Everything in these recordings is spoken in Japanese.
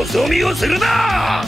よそ見をするな！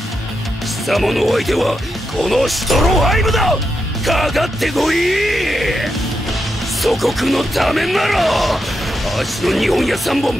貴様の相手はこのシュトロハイムだ！かかってこい！祖国のためなら足の2本や3本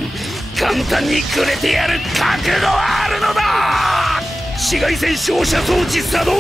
簡単にくれてやる覚悟はあるのだ！紫外線照射装置作動！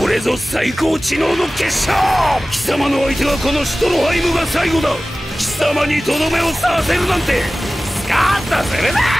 これぞ最高知能の結晶！貴様の相手はこのシュトロハイムが最後だ！貴様にとどめをさせるなんてスカッとするな！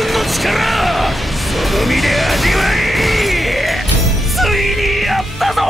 軍の力その身で味わいついにやったぞ